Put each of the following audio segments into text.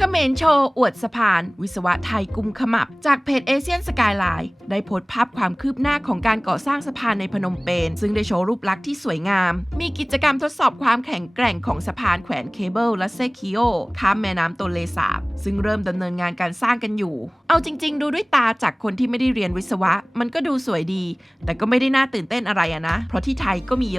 เขมรโชว์อวดสะพาน วิศวะไทยกุมขมับ จากเพจเอเชียนสกายไลน์ได้โพสต์ภาพความคืบหน้าของการก่อสร้างสะพานในพนมเปญซึ่งได้โชว์รูปลักษณ์ที่สวยงาม มีกิจกรรมทดสอบความแข็งแกร่งของสะพานแขวนเคเบิลและเซคิโอข้ามแม่น้ำตนเลสาบ ซึ่งเริ่มดำเนินงานการสร้างกันอยู่ เอาจริง ๆ ดูด้วยตาจากคนที่ไม่ได้เรียนวิศวะ มันก็ดูสวยดี แต่ก็ไม่ได้น่าตื่นเต้นอะไรอะนะ เพราะที่ไทยก็มีเย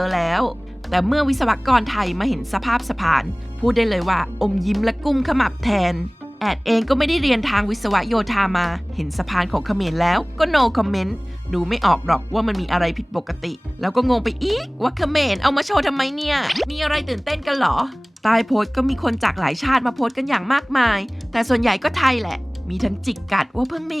อะแล้ว แต่เมื่อวิศวกรไทยมาเห็นสภาพสะพาน พูดได้เลยว่าอมยิ้มและกุ้มขมับแทน แอดเองก็ไม่ได้เรียนทางวิศวโยธามา เห็นสะพานของเขมรแล้วก็ no comment ดูไม่ออกหรอกว่ามันมีอะไรผิดปกติ แล้วก็งงไปอีกว่าเขมรเอามาโชว์ทำไมเนี่ย มีอะไรตื่นเต้นกันเหรอใต้โพสก็มีคนจากหลายชาติมาโพสกันอย่างมากมาย แต่ส่วนใหญ่ก็ไทยแหละ มีทั้งจิกกัดว่าเพิ่งมี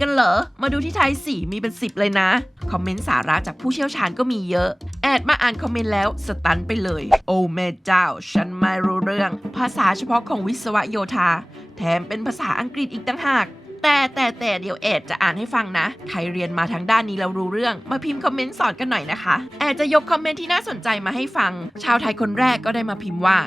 กันเหรอ มาดูที่ไทยสี่มีเป็นสิบเลยนะ คอมเมนต์สาระจากผู้เชี่ยวชาญก็มีเยอะ แอดมาอ่านคอมเมนต์แล้วสตันไปเลย โอ้แม่เจ้า ฉันไม่รู้เรื่อง ภาษาเฉพาะของวิศวะโยธา แถมเป็นภาษาอังกฤษอีกต่างหากแต่แต่แต่เดี๋ยวแอดจะอ่านให้ฟังนะ ใครเรียนมาทางด้านนี้แล้วรู้เรื่อง มาพิมพ์คอมเมนต์สอนกันหน่อยนะคะ แอดจะยกคอมเมนต์ที่น่าสนใจมาให้ฟัง ชาวไทยคนแรกก็ได้มาพิมพ์ว่า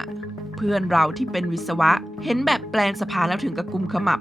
พื่อนเราที่เป็นวิศวะ เห็นแบบแปลนสะพานแล้วถึงกับกุมขมับ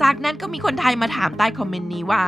จากนั้นก็มีคนไทยมาถามใต้คอมเมนต์นี้ว่า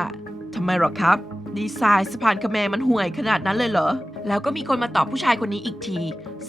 ทำไมหรอครับ ดีไซน์สะพานคแมมันห่วยขนาดนั้นเลยเหรอ แล้วก็มีคนมาตอบผู้ชายคนนี้อีกที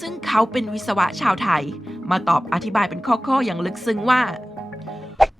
ซึ่งเขาเป็นวิศวะชาวไทย มาตอบอธิบายเป็นข้อๆอย่างลึกซึ้งว่า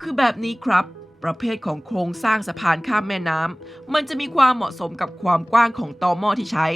คือแบบนี้ครับประเภทของโครงสร้างสะพานข้ามแม่น้ำ มันจะมีความเหมาะสมกับความกว้างของตอหม้อที่ใช้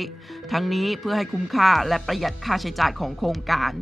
ทั้งนี้เพื่อให้คุ้มค่าและประหยัดค่าใช้จ่ายของโครงการ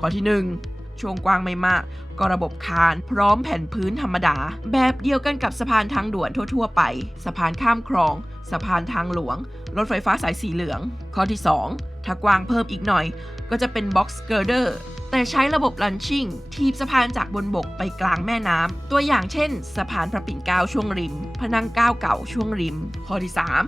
ข้อที่ 1 ช่วงกว้างไม่มาก ก็ระบบคานพร้อมแผ่นพื้นธรรมดา แบบเดียวกันกับสะพานทางด่วนทั่ว ๆ ไป สะพานข้ามคลอง สะพานทางหลวง รถไฟฟ้าสายสีเหลือง ข้อที่ 2 ถ้ากว้างเพิ่มอีกหน่อย ก็จะเป็นบ็อกซ์เกอร์เดอร์แต่ใช้ระบบลันชิ่งทีบสะพานจากบนบกไปกลางแม่น้ำ ตัวอย่างเช่น สะพานพระปิ่นเกล้าช่วงริม พนังเกล้าเก่าช่วงริม ข้อที่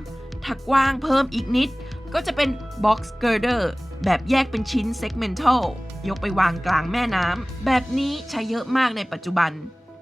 3 ถ้ากว้างเพิ่มอีกนิด ก็จะเป็น box girder แบบแยกเป็นชิ้น segmental ยกไปวางกลางแม่น้ำ แบบนี้ใช้เยอะมากในปัจจุบัน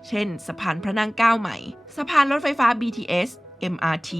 เช่น สะพานพระนั่งเก้าใหม่ สะพานรถไฟฟ้า BTS MRT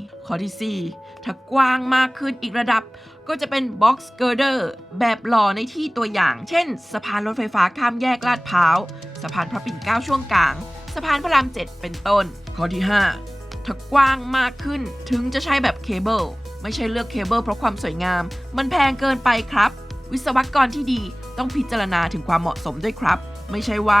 ข้อที่ 4 ถ้ากว้างมากขึ้นอีกระดับ ก็จะเป็น box girder แบบหล่อในที่ตัวอย่าง เช่น สะพานรถไฟฟ้าข้ามแยกลาดพร้าว สะพานพระปิ่นเกล้าช่วงกลาง สะพานพระราม 7 เป็นต้น ข้อที่ 5 ถ้ากว้างมากขึ้นถึงจะใช้แบบเคเบิลไม่ใช่เลือกเคเบิลเพราะความสวยงาม มันแพงเกินไปครับ วิศวกรที่ดีต้องพิจารณาถึงความเหมาะสมด้วยครับ ไม่ใช่ว่า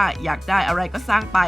อยากได้อะไรก็สร้างไป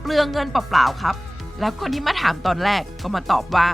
เปลืองเงินเปล่าๆครับ แล้วคนที่มาถามตอนแรกก็มาตอบว่า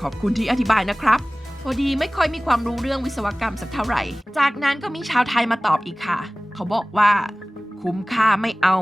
ขอบคุณที่อธิบายนะครับ พอดีไม่ค่อยมีความรู้เรื่องวิศวกรรมสักเท่าไหร่ จากนั้นก็มีชาวไทยมาตอบอีกค่ะ เขาบอกว่า คุ้มค่าไม่เอา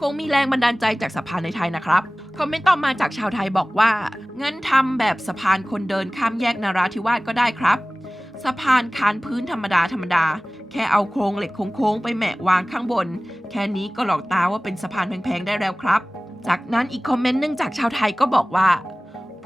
คงมีแรงบันดาลใจจากสะพานในไทยนะครับคอมเมนต์ต่อมาจากชาวไทยบอกว่างั้นทำแบบสะพานคนเดินข้ามแยกนาราธิวาสก็ได้ครับ สะพานคานพื้นธรรมดาธรรมดา แค่เอาโครงเหล็กโค้งๆไปแหมะวางข้างบน แค่นี้ก็หลอกตาว่าเป็นสะพานแพงๆได้แล้วครับ จากนั้นอีกคอมเมนต์นึ่งจากชาวไทยก็บอกว่า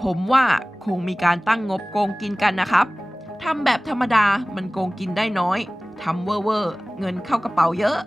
ผมว่าคงมีการตั้งงบโกงกินกันนะครับทำแบบธรรมดามันโกงกินได้น้อยทำเวอร์เวอร์เงินเข้ากระเป๋าเยอะ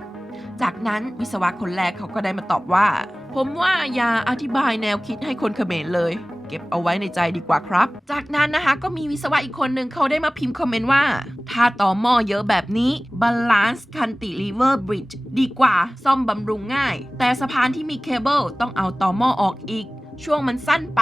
จากนั้นวิศวะคนแรกเขาก็ได้มาตอบว่า ผมว่าอย่าอธิบายแนวคิดให้คนเขมรเลย เก็บเอาไว้ในใจดีกว่าครับ จากนั้นนะคะก็มีวิศวะอีกคนหนึ่งเขาได้มาพิมพ์คอมเมนต์ว่า ถ้าต่อหม้อเยอะแบบนี้บาลานซ์คันติลิเวอร์บริดจ์ดีกว่าซ่อมบำรุงง่าย แต่สะพานที่มีเคเบิลต้องเอาต่อหม้อออกอีก ช่วงมันสั้นไป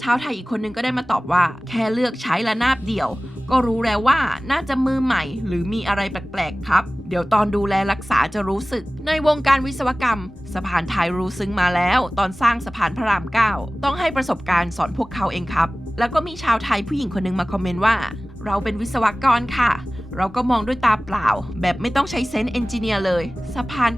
ชาวไทยอีกคนนึงก็ได้มาตอบว่า แค่เลือกใช้ระนาบเดี่ยว ก็รู้แล้วว่าน่าจะมือใหม่ หรือมีอะไรแปลกๆครับ เดี๋ยวตอนดูแลรักษาจะรู้สึก ในวงการวิศวกรรม สะพานไทยรู้ซึ้งมาแล้ว ตอนสร้างสะพานพระราม9ต้องให้ประสบการณ์สอนพวกเขาเองครับ แล้วก็มีชาวไทยผู้หญิงคนนึงมาคอมเมนต์ว่า เราเป็นวิศวกรค่ะเราก็มองด้วยตาเปล่า แบบไม่ต้องใช้เซนส์เอนจิเนียร์เลย สะพาน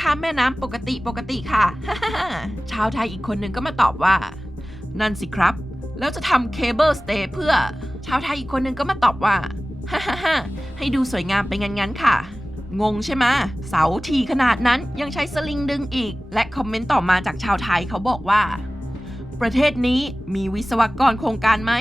ข้ามแม่น้ำปกติปกติค่ะ ชาวไทยอีกคนหนึ่งก็มาตอบว่า นั่นสิครับ แล้วจะทำเคเบิลสเตย์เพื่อ ชาวไทยอีกคนหนึ่งก็มาตอบว่าฮ่า ฮ่าฮ่าให้ดูสวยงามไปงั้นๆค่ะ งงใช่ไหมเสาทีขนาดนั้นยังใช้สลิงดึงอีก และคอมเมนต์ต่อมาจากชาวไทยเขาบอกว่า ประเทศนี้มีวิศวกรโครงการไหม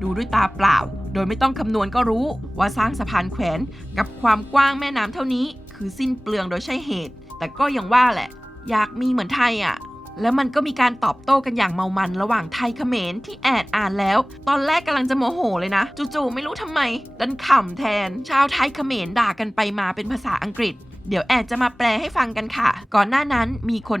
ดูด้วยตาเปล่า โดยไม่ต้องคำนวณก็รู้ว่าสร้างสะพานแขวนกับความกว้างแม่น้ำเท่านี้ คือสิ้นเปลืองโดยใช่เหตุ แต่ก็ยังว่าแหละ อยากมีเหมือนไทยอะ แล้วมันก็มีการตอบโต้กันอย่างเมามันระหว่างไทยเขมรที่แอดอ่านแล้ว ตอนแรกกำลังจะโมโหเลยนะ จู่ๆไม่รู้ทำไม ดันขำแทน ชาวไทยเขมรด่ากันไปมาเป็นภาษาอังกฤษ เดี๋ยวแอดจะมาแปลให้ฟังกันค่ะ ก่อนหน้านั้นมีคน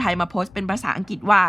ไทยมาโพสต์เป็นภาษาอังกฤษว่า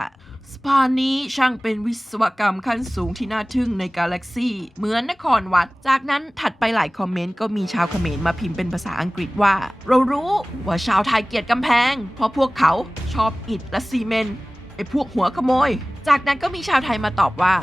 สะพานนี้ช่างเป็นวิศวกรรมขั้นสูงที่น่าทึ่งในกาแล็กซี่ เหมือนนครวัด จากนั้นถัดไปหลายคอมเมนต์ก็มีชาวเขมรมาพิมพ์เป็นภาษาอังกฤษว่า เรารู้ว่าชาวไทยเกลียดกำแพง เพราะพวกเขาชอบอิฐและซีเมนต์ อ้พวกหัวขโมย จากนั้นก็มีชาวไทยมาตอบว่า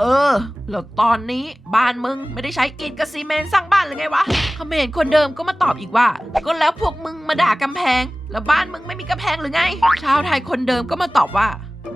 เออ แล้วตอนนี้บ้านมึงไม่ได้ใช้อิฐกับซีเมนต์สร้างบ้านหรือไงวะเขมรคนเดิมก็มาตอบอีกว่า ก็แล้วพวกมึงมาด่ากำแพง แล้วบ้านมึงไม่มีกำแพงหรือไง ชาวไทยคนเดิมก็มาตอบว่า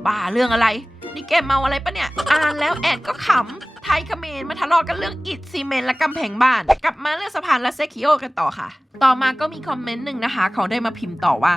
บ้าเรื่องอะไร นี่แกเมาอะไรปะเนี่ย อ่านแล้วแอดก็ขำ ไทยเขมรมาทะเลาะกันเรื่องอิฐซีเมนต์และกำแพงบ้าน กลับมาเรื่องสะพานและเซคิโอกันต่อค่ะ ต่อมาก็มีคอมเมนต์หนึ่งนะคะ เขาได้มาพิมพ์ต่อว่า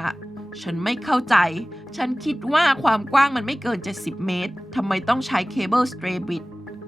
ฉันไม่เข้าใจ ฉันคิดว่าความกว้างมันไม่เกิน 70 เมตร ทำไมต้องใช้เคเบิลสเตรบิด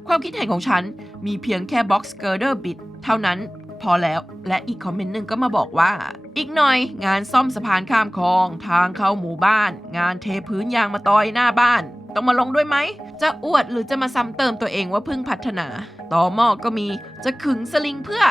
ความคิดเห็นของฉันมีเพียงแค่บ็อกซ์เกอร์เดอร์บิดเท่านั้นพอแล้ว และอีกคอมเมนต์หนึ่งก็มาบอกว่า อีกหน่อยงานซ่อมสะพานข้ามคลอง ทางเข้าหมู่บ้าน งานเทพื้นยางมาตอยหน้าบ้าน ต้องมาลงด้วยไหม จะอวดหรือจะมาซ้ำเติมตัวเองว่าเพิ่งพัฒนา ต่อหม้อก็มี จะขึงสลิงเพื่อ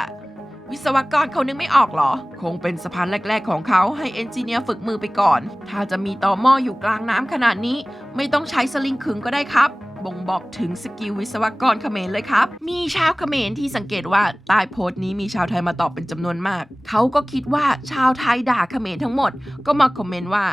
วิศวกรเขานึกไม่ออกเหรอ คงเป็นสะพานแรก ๆ ของเขาให้เอนจิเนียร์ฝึกมือไปก่อน ถ้าจะมีต่อหม้ออยู่กลางน้ำขนาดนี้ ไม่ต้องใช้สลิงขึงก็ได้ครับ บ่งบอกถึงสกิลวิศวกรเขมรเลยครับ มีชาวเขมรที่สังเกตว่าใต้โพสต์นี้มีชาวไทยมาตอบเป็นจำนวนมาก เขาก็คิดว่าชาวไทยด่าเขมรทั้งหมด ก็มาคอมเมนต์ว่า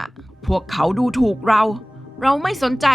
พวกเขาดูถูกเรา เราไม่สนใจ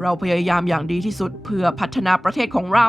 เราพยายามอย่างดีที่สุดเพื่อพัฒนาประเทศของเรา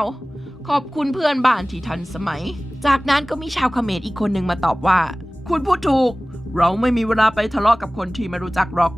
ขอบคุณเพื่อนบ้านที่ทันสมัย จากนั้นก็มีชาวเขมรอีกคนหนึ่งมาตอบว่า คุณพูดถูก เราไม่มีเวลาไปทะเลาะกับคนที่ไม่รู้จักหรอก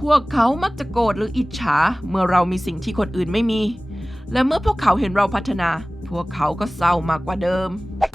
พวกเขามักจะโกรธหรืออิจฉา เมื่อเรามีสิ่งที่คนอื่นไม่มี และเมื่อพวกเขาเห็นเราพัฒนา พวกเขาก็เศร้ามากกว่าเดิม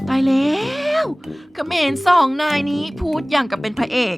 ตายแล้วเขมรสองนายนี้พูดอย่างกับเป็นพระเอก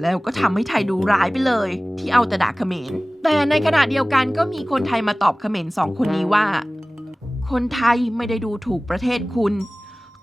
แล้วก็ทำให้ไทยดูร้ายไปเลย ที่เอาแต่ด่าเขมรแต่ในขณะเดียวกันก็มีคนไทยมาตอบเขมรสองคนนี้ว่า คนไทยไม่ได้ดูถูกประเทศคุณ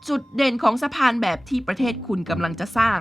จุดเด่นของสะพานแบบที่ประเทศคุณกำลังจะสร้าง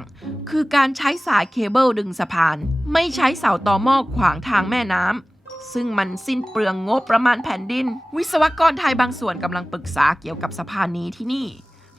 คือการใช้สายเคเบิลดึงสะพาน ไม่ใช้เสาต่อหม้อขวางทางแม่น้ำซึ่งมันสิ้นเปลืองงบประมาณแผ่นดิน วิศวกรไทยบางส่วนกำลังปรึกษาเกี่ยวกับสะพานนี้ที่นี่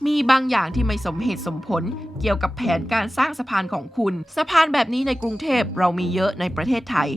มีบางอย่างที่ไม่สมเหตุสมผล เกี่ยวกับแผนการสร้างสะพานของคุณ สะพานแบบนี้ในกรุงเทพเรามีเยอะในประเทศไทย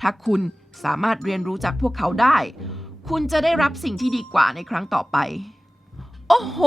ถ้าคุณสามารถเรียนรู้จากพวกเขาได้ คุณจะได้รับสิ่งที่ดีกว่าในครั้งต่อไป โอ้โห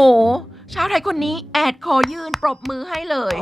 ชาวไทยคนนี้แอดขอยืนปรบมือให้เลย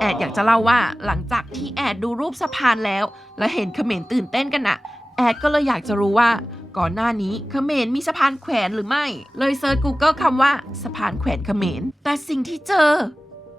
แอดอยากจะเล่าว่าหลังจากที่แอดดูรูปสะพานแล้ว และเห็นเขมรตื่นเต้นกันน่ะ แอดก็เลยอยากจะรู้ว่า ก่อนหน้านี้เขมรมีสะพานแขวนหรือไม่ เลยเซิร์ช Google คำว่าสะพานแขวนเขมร แต่สิ่งที่เจอ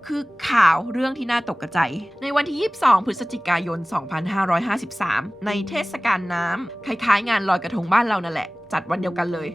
คือข่าวเรื่องที่น่าตกใจ ในวันที่ 22 พฤศจิกายน 2553 ในเทศกาลน้ำคล้ายๆ งานลอยกระทงบ้านเรานั่นแหละ จัดวันเดียวกันเลย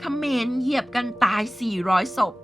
เขมรเหยียบกันตาย 400 ศพ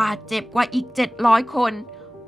บาดเจ็บกว่าอีก 700 คน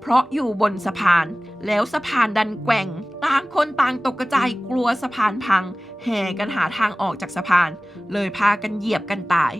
เพราะอยู่บนสะพาน แล้วสะพานดันแกว่ง ต่างคนต่างตกกระจายกลัวสะพานพัง แห่กันหาทางออกจากสะพาน เลยพากันเหยียบกันตาย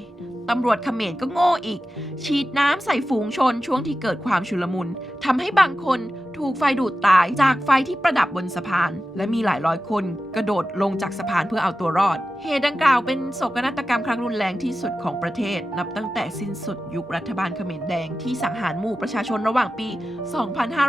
ตำรวจเขมรก็โง่อีก ฉีดน้ำใส่ฝูงชนช่วงที่เกิดความชุลมุนทำให้บางคน ถูกไฟดูดตายจากไฟที่ประดับบนสะพาน และมีหลายร้อยคนกระโดดลงจากสะพานเพื่อเอาตัวรอด เหตุดังกล่าวเป็นโศกนาฏกรรมครั้งรุนแรงที่สุดของประเทศ นับตั้งแต่สิ้นสุดยุครัฐบาลเขมรแดงที่สังหารหมู่ประชาชนระหว่างปี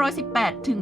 2518 ถึง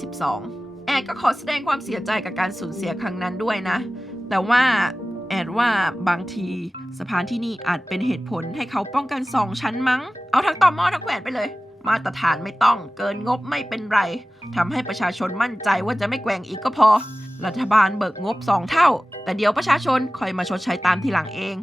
2522 แอดก็ขอแสดงความเสียใจกับการสูญเสียครั้งนั้นด้วยนะ แต่ว่าแอดว่าบางทีสะพานที่นี่อาจเป็นเหตุผลให้เขาป้องกันสองชั้นมั้ง เอาทั้งต่อหม้อทั้งแขวนไปเลย มาตรฐานไม่ต้อง เกินงบไม่เป็นไรทำให้ประชาชนมั่นใจว่าจะไม่แกว่งอีกก็พอ รัฐบาลเบิกงบสองเท่า แต่เดี๋ยวประชาชนคอยมาชดใช้ตามทีหลังเอง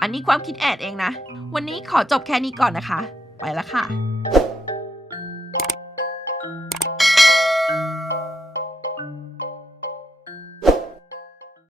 อันนี้ความคิดแอดเองนะ วันนี้ขอจบแค่นี้ก่อนนะคะ ไปละค่ะ